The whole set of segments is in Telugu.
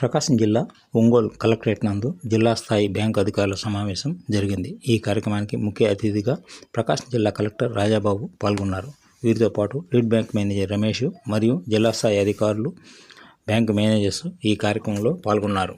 ప్రకాశం జిల్లా ఒంగోలు కలెక్టరేట్ నందు జిల్లా స్థాయి బ్యాంకు అధికారుల సమావేశం జరిగింది. ఈ కార్యక్రమానికి ముఖ్య అతిథిగా ప్రకాశం జిల్లా కలెక్టర్ రాజాబాబు పాల్గొన్నారు. వీరితో పాటు లీడ్ బ్యాంక్ మేనేజర్ రమేష్ మరియు జిల్లా స్థాయి అధికారులు బ్యాంకు మేనేజర్స్ ఈ కార్యక్రమంలో పాల్గొన్నారు.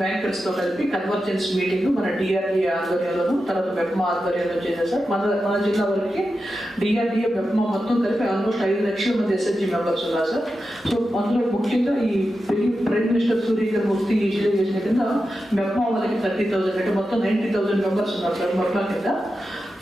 బ్యాంకర్స్తో కలిపి కన్వర్జెన్స్ మీటింగ్ మన డిఆర్డిఏ ఆధ్వర్యంలోను తర్వాత బెప్మా ఆధ్వర్యంలో చేశారు సార్. మన మన జిల్లా వరకు డిఆర్డిఏ బెప్మా మొత్తం కలిపి ఆల్మోస్ట్ ఐదు లక్షల మంది ఎస్ఎస్జి మెంబర్స్ ఉన్నారు సార్. సో అందులో ముఖ్యంగా ఈ ప్రైమ్ మినిస్టర్ సూర్య గారు ఇష్యూ చేసిన కింద మెప్మా వాళ్ళకి థర్టీ థౌసండ్ అంటే మొత్తం నైంటీ థౌసండ్ మెంబర్స్ ఉన్నారు సార్ మెప్మా కింద.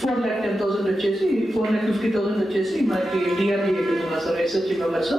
ఫోర్ ల్యాక్ టెన్ థౌసండ్ వచ్చేసి ఫోర్ ల్యాక్ ఫిఫ్టీ థౌసండ్ వచ్చేసి మనకి డిఆర్డీ ఉన్నారు సార్ ఎస్ఎస్జి మెంబర్స్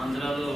ఆంధ్రాలో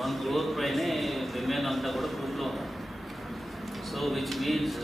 వన్ క్రోర్ పైనే విమెన్ అంతా కూడా గ్రూప్లో ఉన్నారు so which means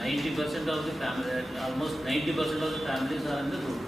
ninety percent of the family almost ninety percent of the families are in the group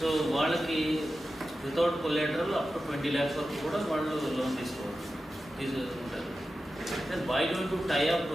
so వాళ్ళకి without collateral up to twenty lakhs వరకు కూడా వాళ్ళు లోన్ తీసుకోవచ్చు. తీసు ఉంటారు. Then why don't to tie up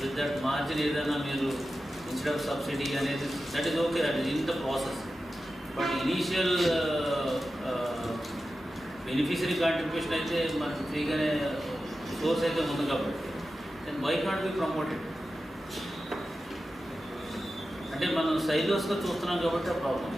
with that margin ఏదైనా మీరు ఇన్స్టెడ్ ఆఫ్ సబ్సిడీ అనేది that is okay that is in the process but initial beneficiary contribution అయితే మనకి ఫ్రీగానే సోర్స్ అయితే ఉంది కాబట్టి then why can't be promoted అంటే మనం సైలోస్గా చూస్తున్నాం కాబట్టి ఆ ప్రాబ్లం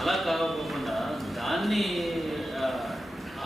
అలా కాకపోకుండా దాన్ని ఆ,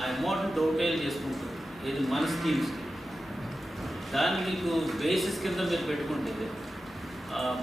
అమౌంట్ డోటైల్ చేసుకుంటుంది. ఇది మన స్కీమ్స్ దాన్ని మీకు బేసిస్ కింద మీరు పెట్టుకుంటే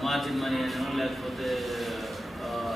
మార్జిన్ మనీ అనో లేకపోతే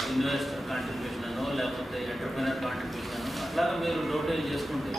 ఇన్వెస్టర్ కాంట్రిబ్యూషన్ అనో లేకపోతే ఎంటర్ప్రైనర్ కాంట్రిబ్యూషన్ అనో అట్లాగా మీరు డోటైల్ చేసుకుంటే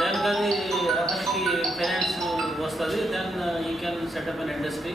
దానికి అది అతనికి ఫైనాన్స్ వస్తుంది. Then he can set up an industry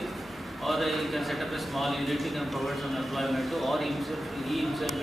or he can set up a small unit he can provide some employment or himself he himself